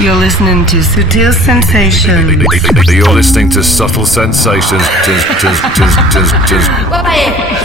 You're listening to Sutil Sensations. You're listening to Subtle Sensations.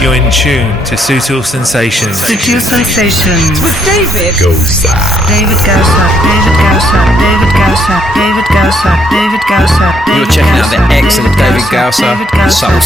You're in tune to Sutil Sensations. Sutil Sensations. With David Gosa. David Gausa, David Gausa, David Gausa, David Gausa, David Gausa. You're checking out the excellent David Gausser Subtle. David David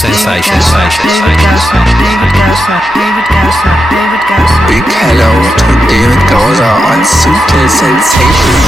David Gausa, David Gausa. Big hello to David Gausa on Sutil Sensations.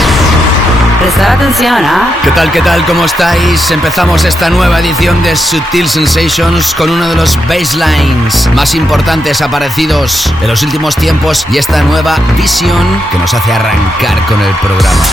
Prestad atención, ¿ah? ¿Qué tal, qué tal? ¿Cómo estáis? Empezamos esta nueva edición de Sutil Sensations con uno de los baselines más importantes aparecidos de los últimos tiempos y esta nueva visión que nos hace arrancar con el programa.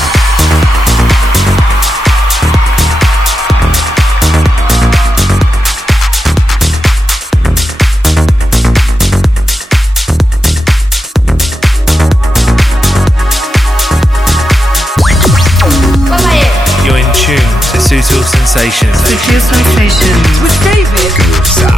Sutil Sensations. Sutil Sensations. With David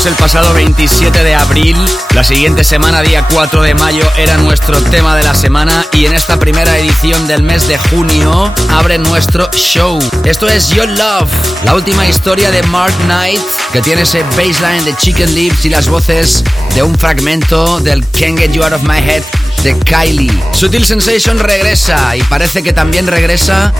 estrenábamos el pasado 27 de abril. La siguiente semana, día 4 de mayo, era nuestro tema de la semana. Y en esta primera edición del mes de junio, abre nuestro show. Esto es Your Love, la última historia de Mark Knight, que tiene ese baseline de Chicken Lips y las voces de un fragmento del Can't Get You Out of My Head de Kylie. Sutil Sensation regresa y parece que también regresa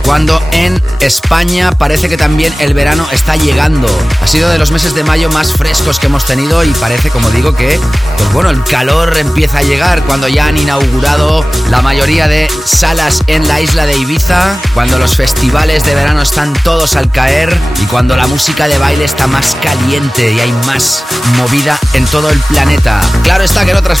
cuando en España parece que también el verano está llegando. Ha sido de los meses de mayo más frescos que hemos tenido y parece, como digo, que pues bueno, el calor empieza a llegar cuando ya han inaugurado la mayoría de salas en la isla de Ibiza, cuando los festivales de verano están todos al caer y cuando la música de baile está más caliente y hay más movida en todo el planeta. Claro está que en otras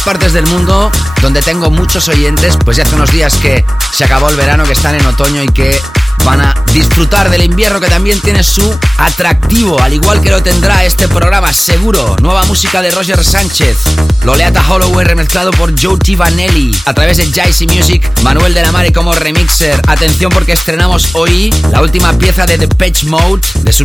partes del mundo, donde tengo muchos oyentes, pues ya hace unos días que se acabó el verano, que están en otoño y que van a disfrutar del invierno que también tiene su atractivo, al igual que lo tendrá este programa, seguro. Nueva música de Roger Sánchez, Loleata Holloway remezclado por Joe T. Vanelli, a través de Jaisy Music, Manuel de la Mare como remixer. Atención porque estrenamos hoy la última pieza de The Patch Mode, de su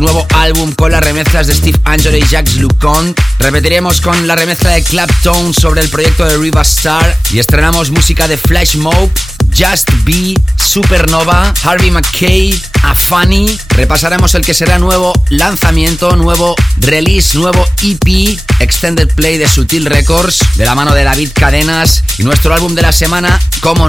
nuevo álbum con las remezclas de Steve Angelo y Jacques Lucon. Repetiremos con la remezcla de Clapton sobre el proyecto de Riva Star y estrenamos música de Flash Mob Just Be, Supernova, Harvey McKay, Afani. Repasaremos el que será nuevo lanzamiento, nuevo release, nuevo EP, Extended Play de Sutil Records, de la mano de David Cadenas. Y nuestro álbum de la semana, como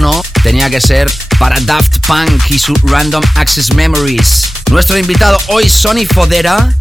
no, tenía que ser para Daft Punk y su Random Access Memories. Nuestro invitado hoy, Sonny Fodera,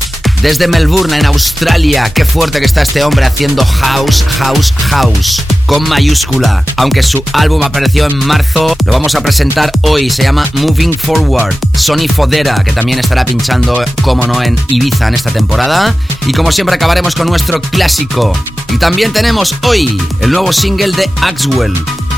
desde Melbourne, en Australia. Qué fuerte que está este hombre haciendo house, house, house. Con mayúscula. Aunque su álbum apareció en marzo, lo vamos a presentar hoy. Se llama Moving Forward. Sony Fodera, que también estará pinchando, como no, en Ibiza en esta temporada. Y como siempre acabaremos con nuestro clásico. Y también tenemos hoy el nuevo single de Axwell.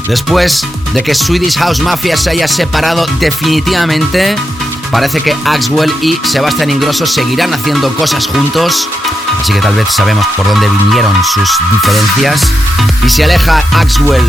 Después de que Swedish House Mafia se haya separado definitivamente Parece que Axwell y Sebastián Ingrosso seguirán haciendo cosas juntos, así que tal vez sabemos por dónde vinieron sus diferencias. Y se aleja Axwell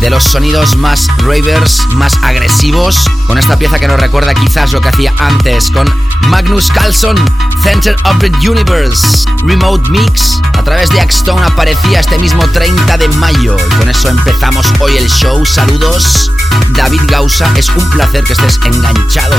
de los sonidos más ravers, más agresivos, con esta pieza que nos recuerda quizás lo que hacía antes, con Magnus Carlson, Center of the Universe, Remote Mix. A través de Axstone aparecía este mismo 30 de mayo. Y con eso empezamos hoy el show. Saludos, David Gausa. Es un placer que estés enganchado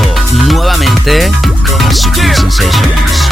nuevamente a Sutil Sensations.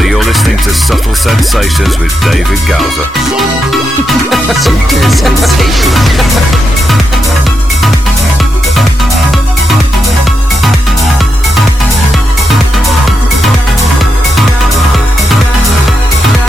You're listening Sensations with David Gausa. Sutil Sensation.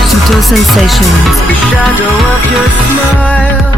Subtle sensations. the shadow of your smile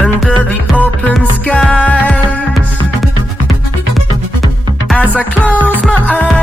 under the open skies. As I close my eyes,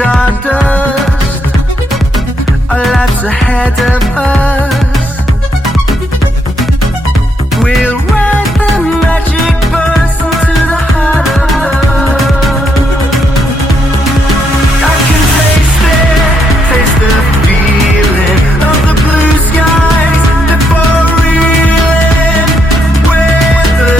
made of stardust, our lives ahead of us.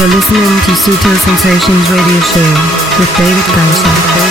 You're listening to Subtle Sensations Radio Show with David Gausa.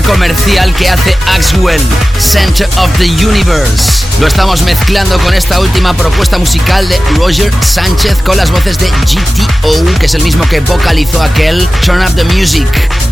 Comercial que hace Axwell, Center of the Universe. Lo estamos mezclando con esta última propuesta musical de Roger Sánchez con las voces de GTO, que es el mismo que vocalizó aquel Turn Up the Music,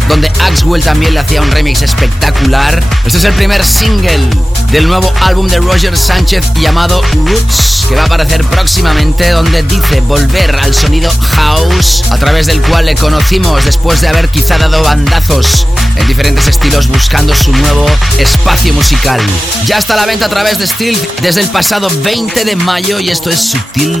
donde Axwell también le hacía un remix espectacular. Este es el primer single del nuevo álbum de Roger Sánchez llamado Roots, que va a aparecer próximamente, donde dice volver al sonido house, a través del cual le conocimos después de haber quizá dado bandazos en diferentes estilos buscando su nuevo espacio musical. Ya está a la venta a través de Steel desde el pasado 20 de mayo y esto es Sutil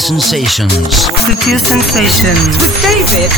Sensations. Sutil Sensations. With David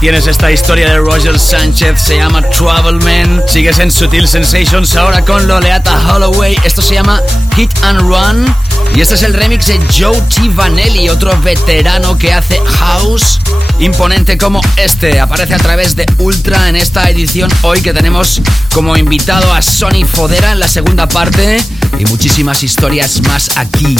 Tienes esta historia de Roger Sánchez, se llama Travelman. Sigues en Sutil Sensations ahora con Loleata Holloway. Esto se llama Hit and Run. Y este es el remix de Joe T. Vanelli, otro veterano que hace house imponente como este. Aparece a través de Ultra en esta edición hoy que tenemos como invitado a Sonny Fodera en la segunda parte. Y muchísimas historias más aquí.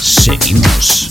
Seguimos.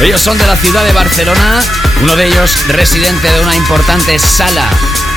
Ellos son de la ciudad de Barcelona, uno de ellos residente de una importante sala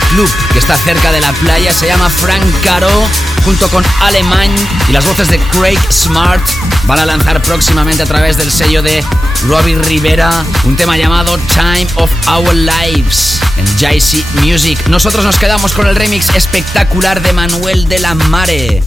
club que está cerca de la playa, se llama Frank Caro, junto con Alemán y las voces de Craig Smart van a lanzar próximamente a través del sello de Robbie Rivera un tema llamado Time of Our Lives en JC Music. Nosotros nos quedamos con el remix espectacular de Manuel de la Mare.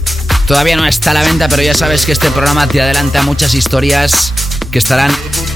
Todavía no está a la venta, pero ya sabes que este programa te adelanta muchas historias que estarán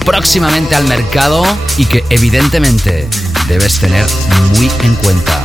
próximamente al mercado y que evidentemente debes tener muy en cuenta.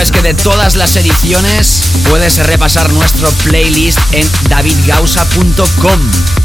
sabes que de todas las ediciones puedes repasar nuestro playlist en davidgausa.com.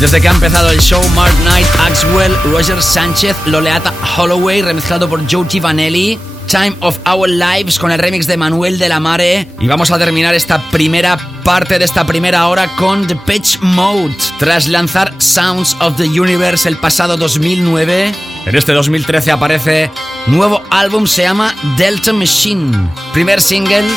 Desde que ha empezado el show, Mark Knight, Axwell, Roger Sánchez, Loleata Holloway, remezclado por Joe Vanelli. Time of Our Lives con el remix de Manuel de la Mare. Y vamos a terminar esta primera parte de esta primera hora con The Pitch Mode. Tras lanzar Sounds of the Universe el pasado 2009, en este 2013 aparece nuevo álbum, se llama Delta Machine. Primer single,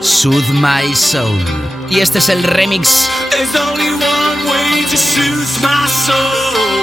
Soothe My Soul. Y este es el remix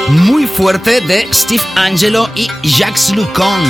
muy fuerte de Steve Angelo y Jacques Lucont.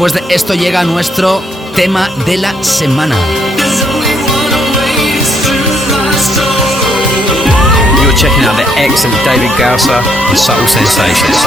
Después de esto llega nuestro tema de la semana. You're checking out the excellent David Gausser on Subtle Sensations.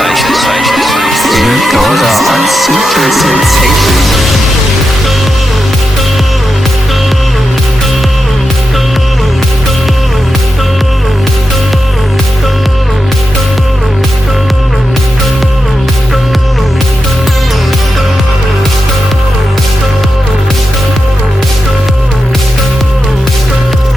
David Gausa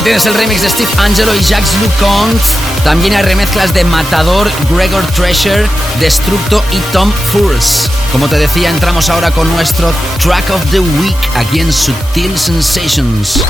Ahí tienes el remix de Steve Angelo y Jacques Lucont. También hay remezclas de Matador, Gregor Treasure, Destructo y Tom Furs. Como te decía, entramos ahora con nuestro Track of the Week aquí en Subtil Sensations.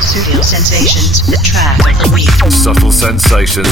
Sutil Sensations, the track of the week. Subtle sensations.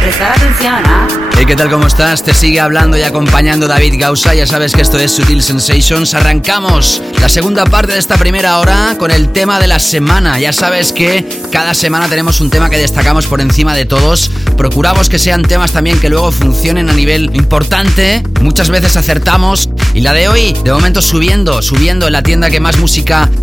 Prestar atención, ¿ah? Hey, ¿qué tal? ¿Cómo estás? Te sigue hablando y acompañando David Gausa. Ya sabes que esto es Sutil Sensations. Arrancamos la segunda parte de esta primera hora con el tema de la semana. Ya sabes que cada semana tenemos un tema que destacamos por encima de todos. Procuramos que sean temas también que luego funcionen a nivel importante. Muchas veces acertamos. Y la de hoy, de momento subiendo, subiendo en la tienda que más música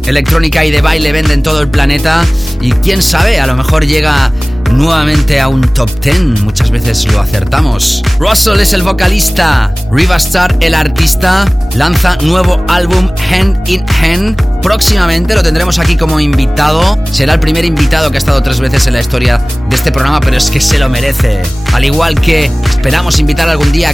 electrónica y de baile vende en todo el planeta. Y quién sabe, a lo mejor llega nuevamente a un top 10. Muchas veces lo acertamos. Russell es el vocalista. Riva Star, el artista, lanza nuevo álbum Hand in Hand. Próximamente lo tendremos aquí como invitado. Será el primer invitado que ha estado tres veces en la historia de este programa, pero es que se lo merece. Al igual que esperamos invitar algún día a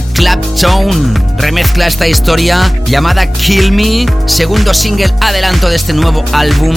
Claptone. Remezcla esta historia llamada Kill Me. Segundo single adelanto de este nuevo álbum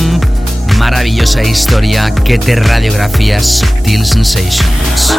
maravillosa historia que te radiografía Subtil Sensations.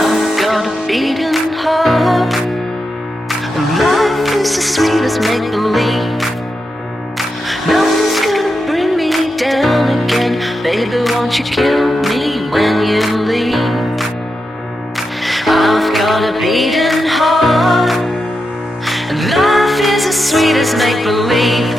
Life is as sweet as make believe.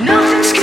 Nothing's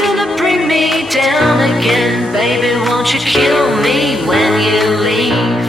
me down again, baby. Won't you kill me when you leave?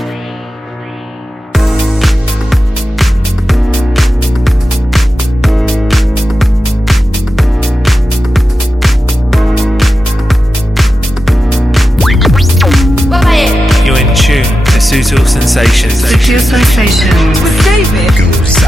You're in tune Suitable Sensations. Suitable Sensations. With David. Goose.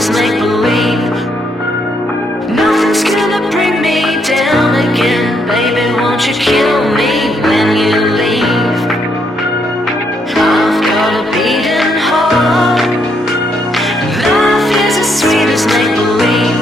just make believe. Nothing's gonna bring me down again, baby. Won't you kill me when you leave? I've got a beating heart. Life is as sweet as make believe.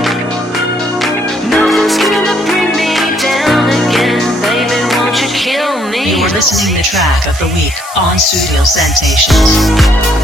Nothing's gonna bring me down again, baby. Won't you kill me? You listening to the track of the week on Studio Sensations.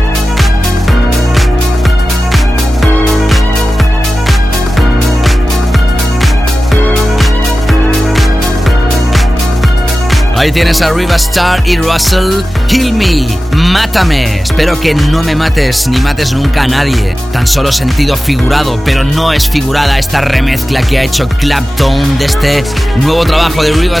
Ahí tienes a Riva y Russell. Kill me, mátame. Espero que no me mates ni mates nunca a nadie. Tan solo sentido figurado, pero no es figurada esta remezcla que ha hecho Clapton de este nuevo trabajo de Riva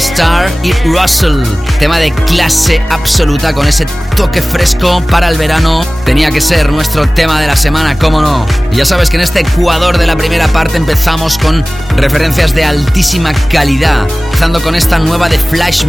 y Russell. Tema de clase absoluta con ese toque fresco para el verano. Tenía que ser nuestro tema de la semana, cómo no. Y ya sabes que en este Ecuador de la primera parte empezamos con referencias de altísima calidad. Empezando con esta nueva de Flash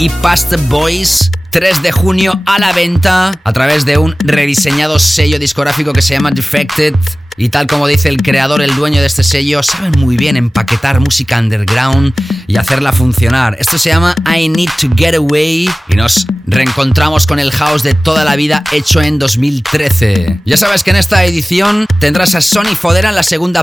y Past Boys. 3 de junio a la venta a través de un rediseñado sello discográfico que se llama Defected. Y tal como dice el creador, el dueño de este sello, saben muy bien empaquetar música underground y hacerla funcionar. Esto se llama I Need to Get Away y nos reencontramos con el house de toda la vida hecho en 2013. Ya sabes que en esta edición tendrás a Sony Fodera en la segunda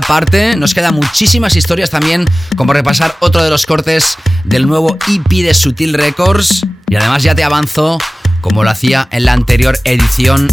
parte. Nos quedan muchísimas historias también, como repasar otro de los cortes del nuevo EP de Sutil Records. Y además ya te avanzo, como lo hacía en la anterior edición,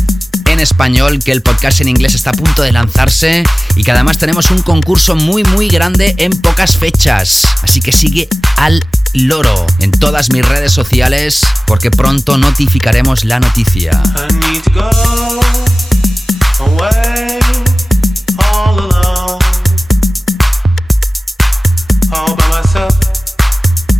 en español, que el podcast en inglés está a punto de lanzarse y que además tenemos un concurso muy muy grande en pocas fechas. Así que sigue al loro en todas mis redes sociales porque pronto notificaremos la noticia.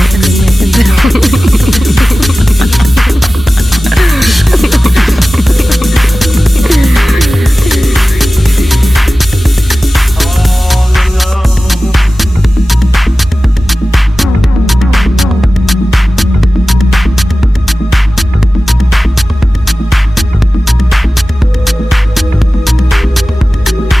end.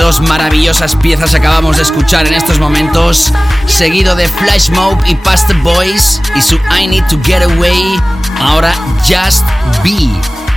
Dos maravillosas piezas acabamos de escuchar en estos momentos, seguido de Flash Mob y Past Boys y su I Need to Get Away, ahora Just Be.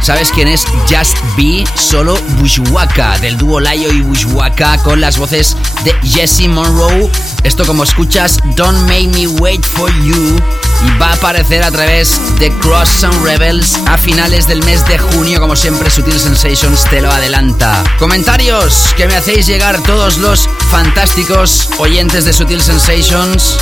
¿Sabes quién es Just Be? Solo Bushwaka, del dúo Layo y Bushwaka, con las voces de Jesse Monroe. Esto como escuchas, Don't Make Me Wait For You y va a aparecer a través de Cross Sound Rebels a finales del mes de junio, como siempre Sutil Sensations te lo adelanta. Comentarios que me hacéis llegar todos los fantásticos oyentes de Sutil Sensations.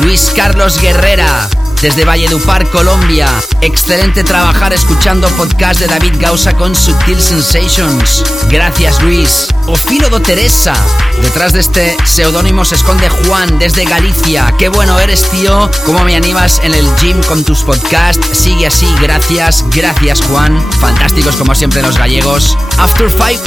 Luis Carlos Guerrera, desde Valledupar, Colombia. Excelente trabajar escuchando podcast de David Gausa con Sutil Sensations. Gracias, Luis. Ofílodo Teresa. Detrás de este seudónimo se esconde Juan desde Galicia. Qué bueno eres, tío. Cómo me animas en el gym con tus podcasts. Sigue así, gracias. Gracias, Juan. Fantásticos como siempre los gallegos. After Five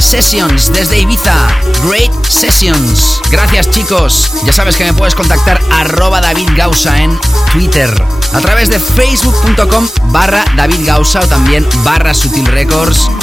Sessions desde Ibiza. Great Sessions. Gracias, chicos. Ya sabes que me puedes contactar arroba David Gausa en Twitter a través de facebook.com barra David o también barra Sutil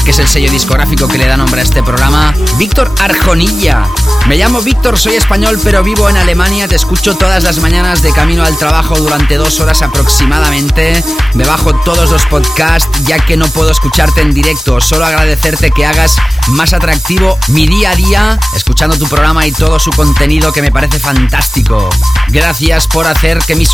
que es el sello discográfico que le da nombre a este programa. Víctor Arjonilla. Me llamo Víctor, soy español, pero vivo en Alemania. Te escucho todas las mañanas de camino al trabajo durante dos horas aproximadamente. Me bajo todos los podcasts ya que no puedo escucharte en directo. Solo agradecerte que hagas más atractivo mi día a día, escuchando tu programa y todo su contenido que me parece fantástico. Gracias por hacer que mis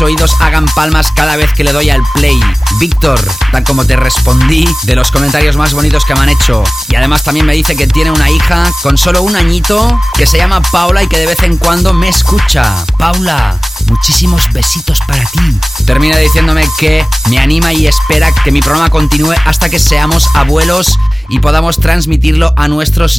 oídos hagan palmas cada vez que le doy al play. Víctor, tal como te respondí, de los comentarios más bonitos que me han hecho. Y además también me dice que tiene una hija con solo un añito que se llama Paula y que de vez en cuando me escucha. Paula, muchísimos besitos para ti. Termina diciéndome que me anima y espera que mi programa continúe hasta que seamos abuelos y podamos transmitirlo a nuestros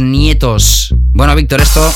nietos. Bueno, Víctor, esto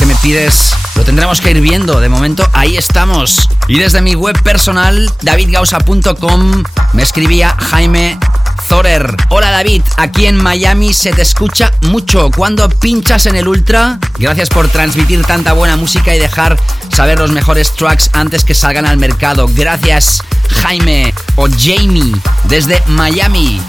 que me pides lo tendremos que ir viendo. De momento, ahí estamos. Y desde mi web personal, davidgausa.com, me escribía Jaime Zorer. Hola David, aquí en Miami se te escucha mucho. Cuando pinchas en el Ultra, gracias por transmitir tanta buena música y dejar saber los mejores tracks antes que salgan al mercado. Gracias Jaime o Jamie desde Miami,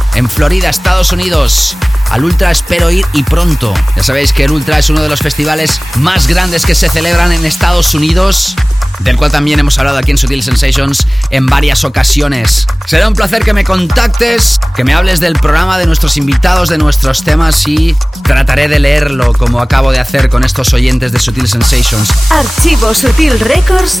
en Florida, Estados Unidos. Al Ultra espero ir y pronto. Ya sabéis que el Ultra es uno de los festivales más grandes que se celebran en Estados Unidos, del cual también hemos hablado aquí en Sutil Sensations en varias ocasiones. Será un placer que me contactes, que me hables del programa, de nuestros invitados, de nuestros temas y trataré de leerlo como acabo de hacer con estos oyentes de Sutil Sensations. Archivo Sutil Records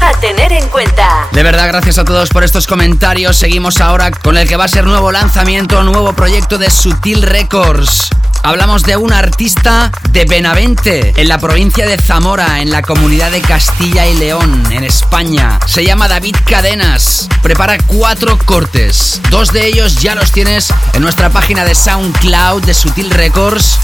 a tener en cuenta. De verdad, gracias a todos por estos comentarios. Seguimos ahora con el que va a ser nuevo lanzamiento, nuevo proyecto de Sutil Records. Hablamos de un artista de Benavente, en la provincia de Zamora, en la comunidad de Castilla y León, en España. Se llama David Cadenas. Prepara cuatro cortes. Dos de ellos ya los tienes en nuestra página de SoundCloud de Sutil Records.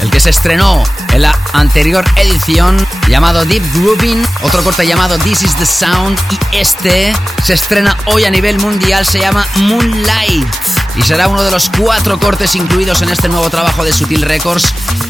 El que se estrenó en la anterior edición, llamado Deep Grooving. Otro corte llamado This is the Sound. Y este se estrena hoy a nivel mundial. Se llama Moonlight. Y será uno de los cuatro cortes incluidos en este nuevo trabajo de Sutil Records.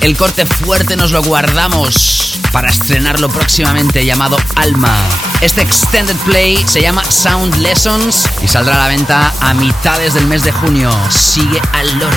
El corte fuerte nos lo guardamos para estrenarlo próximamente llamado Alma. Este extended play se llama Sound Lessons y saldrá a la venta a mitades del mes de junio. Sigue al loro.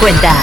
50.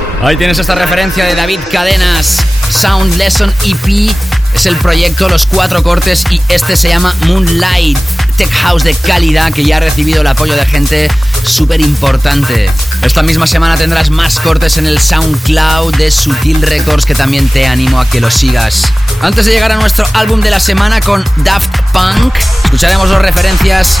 Ahí tienes esta referencia de David Cadenas, Sound Lesson EP. Es el proyecto, los cuatro cortes y este se llama Moonlight, Tech House de calidad que ya ha recibido el apoyo de gente súper importante. Esta misma semana tendrás más cortes en el SoundCloud de Sutil Records que también te animo a que lo sigas. Antes de llegar a nuestro álbum de la semana con Daft Punk, escucharemos dos referencias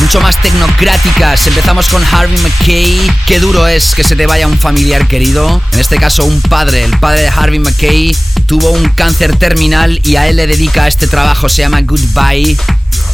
mucho más tecnocráticas. Empezamos con Harvey McKay. Qué duro es que se te vaya un familiar querido. En este caso, un padre. El padre de Harvey McKay tuvo un cáncer terminal y a él le dedica este trabajo. Se llama Goodbye.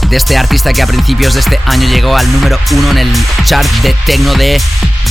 De este artista que a principios de este año llegó al número uno en el chart de techno de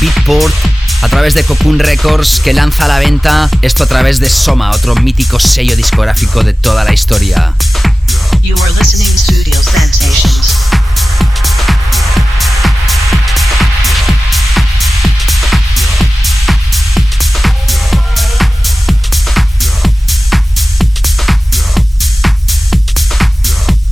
Beatport a través de Cocoon Records que lanza a la venta esto a través de Soma, otro mítico sello discográfico de toda la historia. You are listening to Studio Sensations.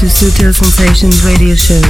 To Sutil Sensations Radio Show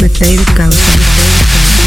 with David Gausser.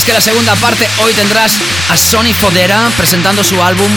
Sabes que la segunda parte hoy tendrás a Sony Fodera presentando su álbum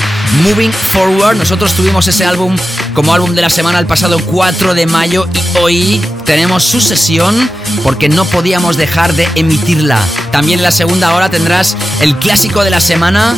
Moving Forward. Nosotros tuvimos ese álbum como álbum de la semana el pasado 4 de mayo y hoy tenemos su sesión porque no podíamos dejar de emitirla. También en la segunda hora tendrás el clásico de la semana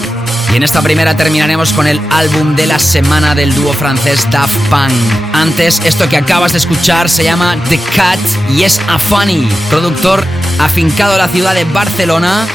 y en esta primera terminaremos con el álbum de la semana del dúo francés Daft Punk. Antes, esto que acabas de escuchar se llama The Cat y es a Funny, productor afincado en la ciudad de Barcelona,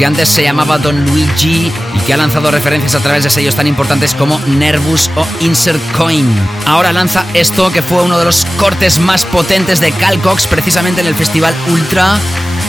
que antes se llamaba Don Luigi y que ha lanzado referencias a través de sellos tan importantes como Nervous o Insert Coin. Ahora lanza esto que fue uno de los cortes más potentes de Calcox precisamente en el Festival Ultra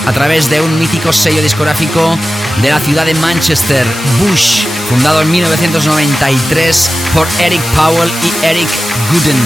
a través de un mítico sello discográfico de la ciudad de Manchester, Bush, fundado en 1993 por Eric Powell y Eric Gooden.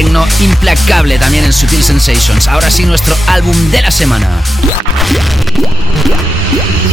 Tecno implacable también en Sutil Sensations. Ahora sí, nuestro álbum de la semana.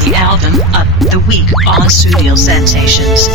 The album of the week on Studio Sensations.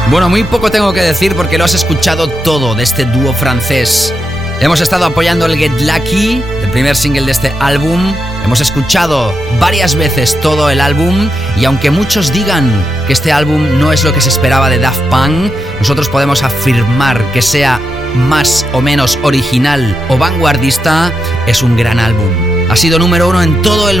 Bueno, muy poco tengo que decir porque lo has escuchado todo de este dúo francés. Hemos estado apoyando el Get Lucky, el primer single de este álbum. Hemos escuchado varias veces todo el álbum y aunque muchos digan que este álbum no es lo que se esperaba de Daft Punk, nosotros podemos afirmar que sea más o menos original o vanguardista, es un gran álbum. Ha sido número uno en todo el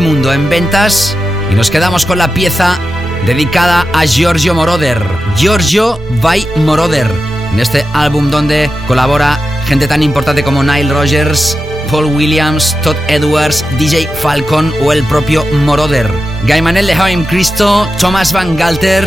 mundo en ventas y nos quedamos con la pieza dedicada a Giorgio Moroder. Giorgio by Moroder. En este álbum donde colabora gente tan importante como Nile Rogers, Paul Williams, Todd Edwards, DJ Falcon o el propio Moroder. Gaimanel de Jaime Cristo, Thomas Van Galter,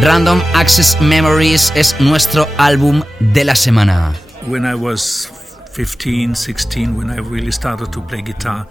Random Access Memories es nuestro álbum de la semana. When I was 15, 16, when I really started to play guitar,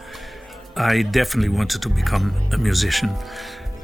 I definitely wanted to become a musician.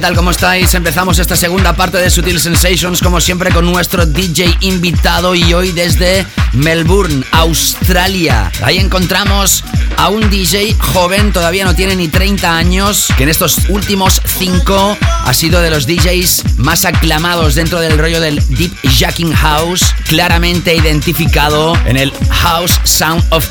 ¿Qué tal? ¿Cómo estáis? Empezamos esta segunda parte de Sutil Sensations, como siempre, con nuestro DJ invitado y hoy desde Melbourne, Australia. Ahí encontramos a un DJ joven, todavía no tiene ni 30 años, que en estos últimos 5 ha sido de los DJs más aclamados dentro del rollo del Deep Jacking House, claramente identificado en el House Sound of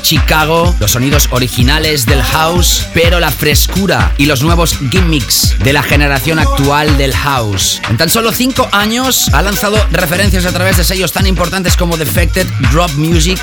Chicago, los sonidos originales del house, pero la frescura y los nuevos gimmicks de la generación actual del house. En tan solo 5 años ha lanzado referencias a través de sellos tan importantes como Defected, Drop Music,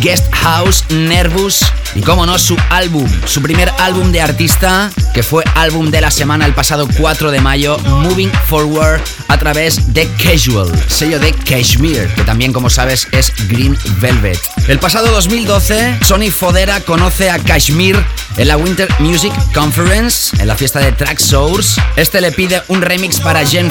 Guest House, Nervous y como no su álbum, su primer álbum de artista que fue álbum de la semana el pasado 4 de mayo, Moving Forward a través de Casual, sello de Kashmir, que también como sabes es Green Velvet. El pasado 2012, Sony Fodera conoce a Kashmir en la Winter Music Conference, en la fiesta de Track Source. Este le pide un remix para Jen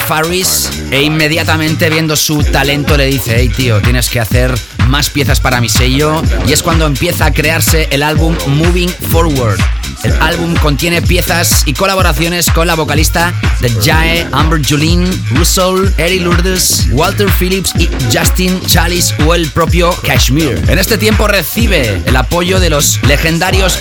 Farris e inmediatamente viendo su talento le dice, hey tío, tienes que hacer más piezas para mi sello y es cuando empieza a crearse el álbum Moving Forward. El álbum contiene piezas y colaboraciones con la vocalista de Jae, Amber Julien, Russell, Eric Lourdes, Walter Phillips y Justin Chalice o el propio Kashmir. En este tiempo recibe el apoyo de los legendarios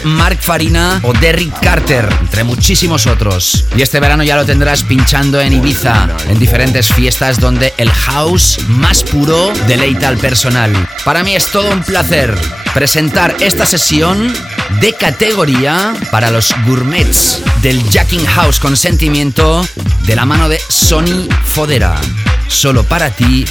Mark Farina o Derrick Carter, entre muchísimos otros. Y este verano ya lo tendrás pinchando en Ibiza, en diferentes fiestas donde el house más puro deleita al personal. Para mí es todo un placer presentar esta sesión de categoría para los gourmets del Jacking House con sentimiento de la mano de Sony Fodera. Solo para ti,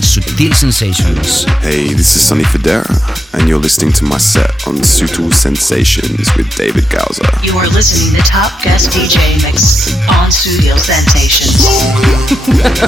Subtil Sensations. Hey, this is Sonny Federa, and you're listening to my set on Sutil Sensations with David Gauser. You are listening to Top Guest DJ Mix on Studio Sensations.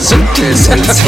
Sutil Sensations.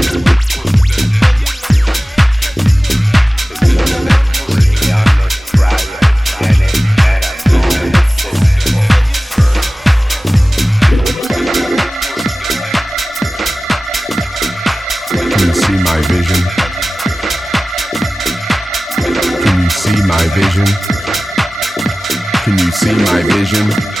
see my vision?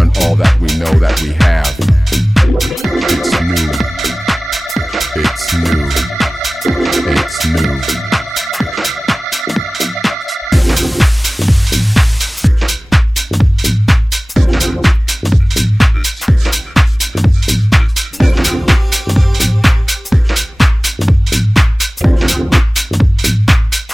And all that we know that we have.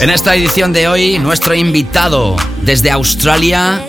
En esta edición de hoy, nuestro invitado desde Australia,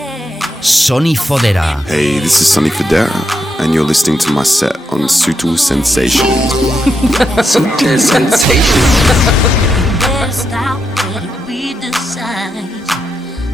Sonny Fodera. Hey, this is Sonny Fodera, and you're listening to my set on Sutil Sensations. Sutil Sensations.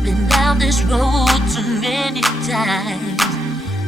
Been down this road too many times.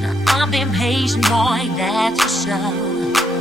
Now I've been patient, boy, that's for sure.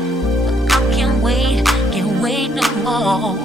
More.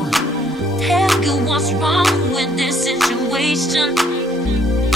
Tell you what's wrong with this situation.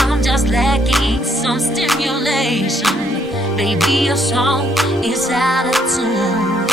I'm just lacking some stimulation. Baby, your song is out of tune.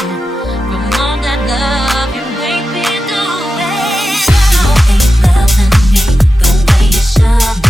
From all that love you ain't been doing. You ain't loving me the way you should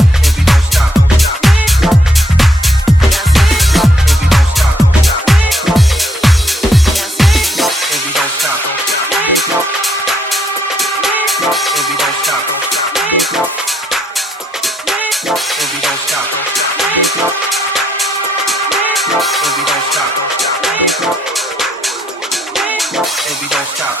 And we don't stop.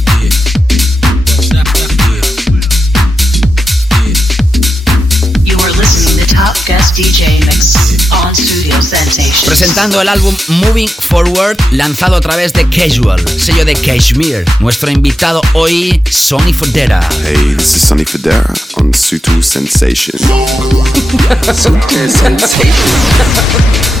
Lanzado a través de Casual, sello de Kashmir. Nuestro invitado hoy, Sonny Fodera. Hey, this is Sonny Fodera on Sutu Sensation. Sutu Sensation.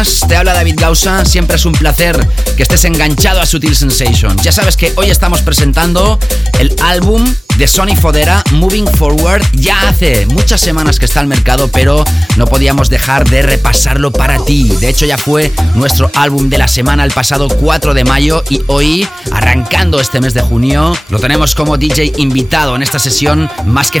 Siempre es un placer que estés enganchado a Sutil Sensations. Ya sabes que hoy estamos presentando el álbum de Sony Fodera, Moving Forward. Ya hace muchas semanas que está al mercado, pero no podíamos dejar de repasarlo para ti. De hecho, ya fue nuestro álbum de la semana el pasado 4 de mayo y hoy, arrancando este mes de junio, lo tenemos como DJ invitado en esta sesión más que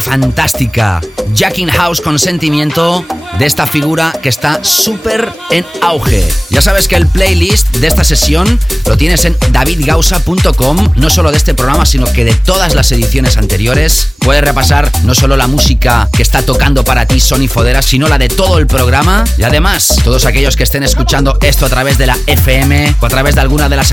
fantástica. Jacking House con sentimiento de esta figura que está súper en auge. Ya sabes que el playlist de esta sesión lo tienes en davidgausa.com, no solo de este programa, sino que de todas las ediciones anteriores. Puedes repasar no solo la música que está tocando para ti Sony Fodera, sino la de todo el programa. Y además, todos aquellos que estén escuchando esto a través de la FM o a través de alguna de las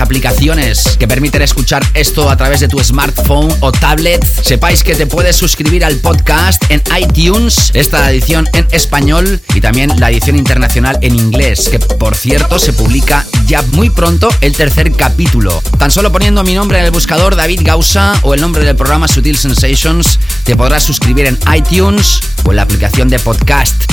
aplicaciones que permiten escuchar esto a través de tu smartphone o tablet, sepáis que te puedes suscribir al podcast en iTunes, esta edición en español y también la edición internacional en inglés, que por cierto se publica ya muy pronto el tercer capítulo. Tan solo poniendo mi nombre en el buscador David Gausa o el nombre del programa Sutil Sensations, te podrás suscribir en iTunes o en la aplicación de podcast,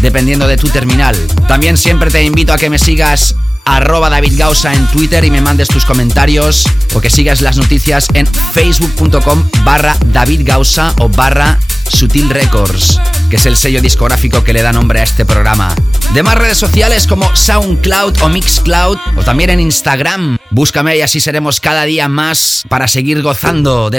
dependiendo de tu terminal. También siempre te invito a que me sigas arroba David Gausa en Twitter y me mandes tus comentarios o que sigas las noticias en facebook.com barra David Gausa o barra Sutil Records, que es el sello discográfico que le da nombre a este programa. Demás redes sociales como SoundCloud o Mixcloud o también en Instagram. Búscame y así seremos cada día más para seguir gozando de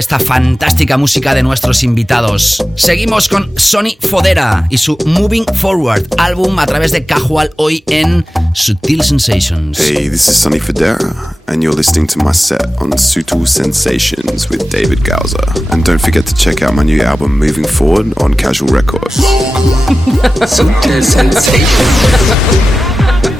esta fantástica música de nuestros invitados. Seguimos con Sony Fodera y su Moving Forward álbum a través de Casual hoy en Sutil Sensations. Hey, this is Sonny Federa, and you're listening to my set on Sutil Sensations with David Gausa. And don't forget to check out my new album Moving Forward on Casual Records. Sutil Sensations.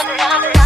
I'm Bye.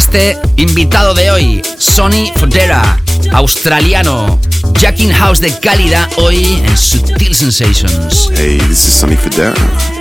Este invitado de hoy, Sonny Fodera, australiano. Jacking House de calidad hoy en Sutil Sensations. Hey, this is Sonny Federa,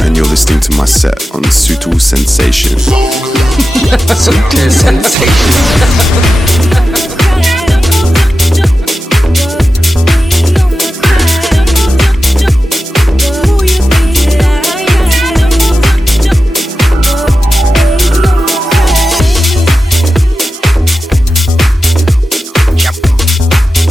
and you're listening to my set on Sutil Sensations. Sutil Sensations.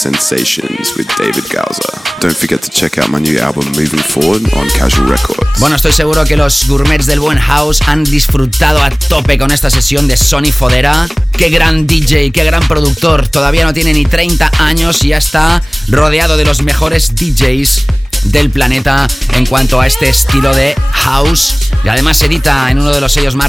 Sensations with David Gauser. Don't forget to check out my new album Moving Forward on Casual Records. Bueno, estoy seguro que los gourmets del buen house han disfrutado a tope con esta sesión de Sony Fodera. Qué gran DJ, qué gran productor. Todavía no tiene ni 30 años y ya está rodeado de los mejores DJs del planeta en cuanto a este estilo de house y además edita en uno de los sellos más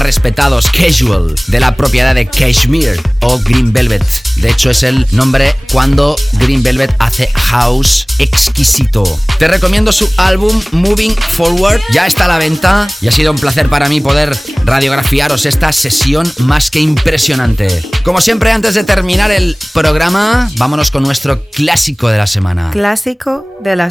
respetados, Casual, de la propiedad de Cashmere o Green Velvet. De hecho es el nombre cuando Green Velvet hace house exquisito. Te recomiendo su álbum Moving Forward, ya está a la venta y ha sido un placer para mí poder radiografiaros esta sesión más que impresionante. Como siempre antes de terminar el programa, vámonos con nuestro clásico de la semana. Clásico de la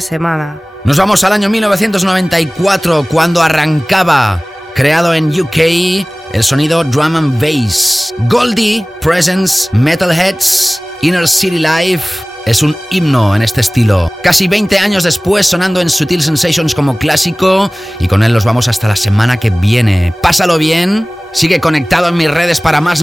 semana. Nos vamos al año 1994 cuando arrancaba, creado en UK, el sonido drum and bass. Goldie, Presence, Metalheads, Inner City Life. Es un himno en este estilo. Casi 20 años después sonando en Sutil Sensations como clásico y con él los vamos hasta la semana que viene. Pásalo bien, sigue conectado en mis redes para más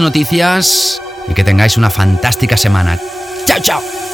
noticias y que tengáis una fantástica semana. Chao, chao.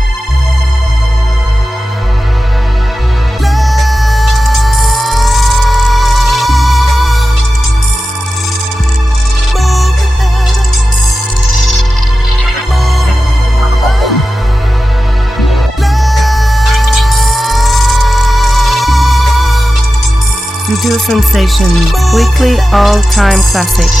Sensations, weekly all-time classic.